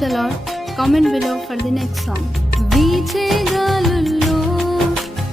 thanks a lot comment below for the next song వీచే గాలుల్లో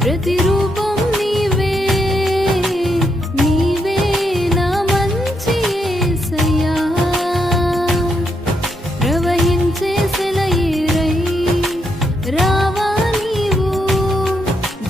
ప్రతిరూపం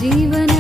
జీవన